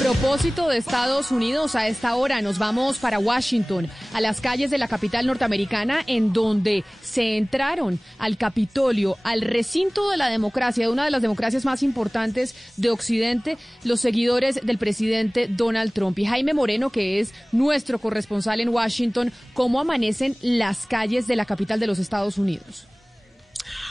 Propósito de Estados Unidos, a esta hora nos vamos para Washington, a las calles de la capital norteamericana, en donde se entraron al Capitolio, al recinto de la democracia, de una de las democracias más importantes de Occidente, los seguidores del presidente Donald Trump. Y Jaime Moreno, que es nuestro corresponsal en Washington, ¿cómo amanecen las calles de la capital de los Estados Unidos?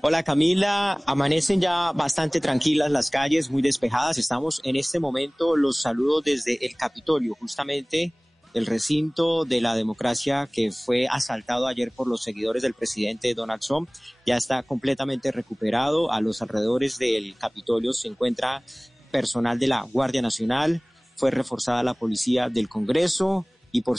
Hola Camila, amanecen ya bastante tranquilas las calles, muy despejadas. Estamos en este momento, los saludos desde el Capitolio, justamente el recinto de la democracia que fue asaltado ayer por los seguidores del presidente Donald Trump. Ya está completamente recuperado. A los alrededores del Capitolio se encuentra personal de la Guardia Nacional, fue reforzada la policía del Congreso, y por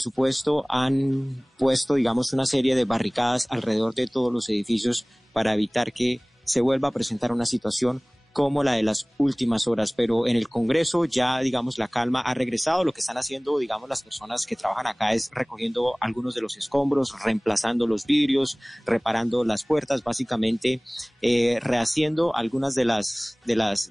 supuesto han puesto, digamos, una serie de barricadas alrededor de todos los edificios para evitar que se vuelva a presentar una situación como la de las últimas horas, pero en el Congreso ya, digamos, la calma ha regresado. Lo que están haciendo, digamos, las personas que trabajan acá es recogiendo algunos de los escombros, reemplazando los vidrios, reparando las puertas, básicamente eh, rehaciendo algunas de las, de las,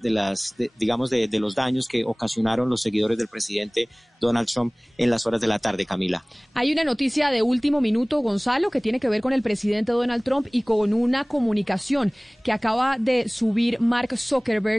de las, digamos, de, de los daños que ocasionaron los seguidores del presidente Donald Trump en las horas de la tarde, Camila. Hay una noticia de último minuto, Gonzalo, que tiene que ver con el presidente Donald Trump y con una comunicación que acaba de subir Mark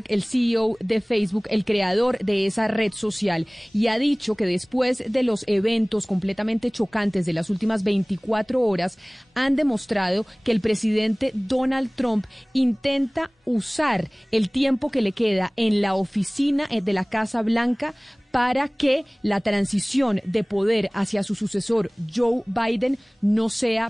el CEO de Facebook, el creador de esa red social, y ha dicho que después de los eventos completamente chocantes de las últimas 24 horas, han demostrado que el presidente Donald Trump intenta usar el tiempo que le queda en la oficina de la Casa Blanca para que la transición de poder hacia su sucesor, Joe Biden, no sea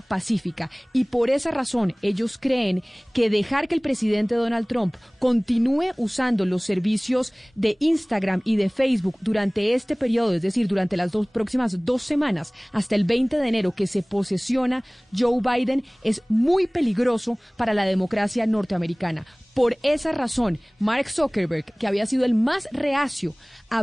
pacífica. Y por esa razón ellos creen que dejar que el presidente Donald Trump continúe usando los servicios de Instagram y de Facebook durante este periodo, es decir, durante las dos próximas dos semanas, hasta el 20 de enero que se posesiona Joe Biden, es muy peligroso para la democracia norteamericana. Por esa razón, Mark Zuckerberg, que había sido el más reacio a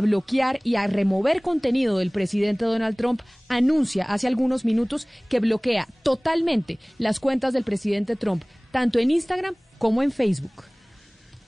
bloquear y a remover contenido del presidente Donald Trump, anuncia hace algunos minutos que bloquea totalmente las cuentas del presidente Trump, tanto en Instagram como en Facebook.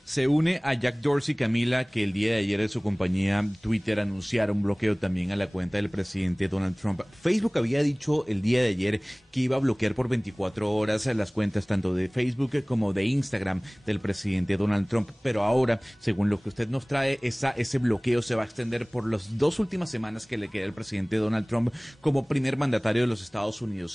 Se une a Jack Dorsey Camila, que el día de ayer en su compañía Twitter anunciaron un bloqueo también a la cuenta del presidente Donald Trump. Facebook había dicho el día de ayer que iba a bloquear por 24 horas las cuentas tanto de Facebook como de Instagram del presidente Donald Trump. Pero ahora, según lo que usted nos trae, esa, ese bloqueo se va a extender por las dos últimas semanas que le queda al presidente Donald Trump como primer mandatario de los Estados Unidos.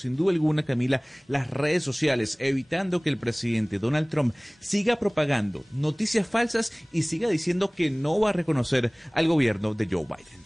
Sin duda alguna, Camila, las redes sociales, evitando que el presidente Donald Trump siga propagando noticias falsas y siga diciendo que no va a reconocer al gobierno de Joe Biden.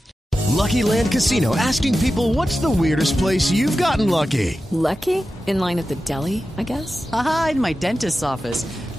Lucky Land Casino asking people what's the weirdest place you've gotten lucky? Lucky? In line at the deli, I guess. Aha, in my dentist's office.